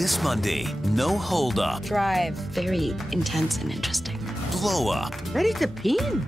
This Monday, no hold up, Drive. Very intense and interesting. blow up, Ready to pin.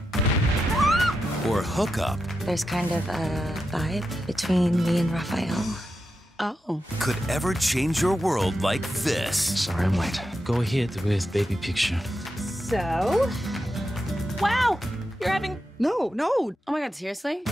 or hook up There's kind of a vibe between me and Rafael. Oh. could ever change your world like this. Sorry I'm late. Go ahead with baby picture. So? Wow! You're having. No, no. Oh my god, seriously?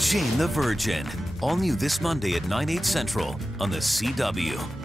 Jane the Virgin. All new this Monday at 9, 8 central on the CW.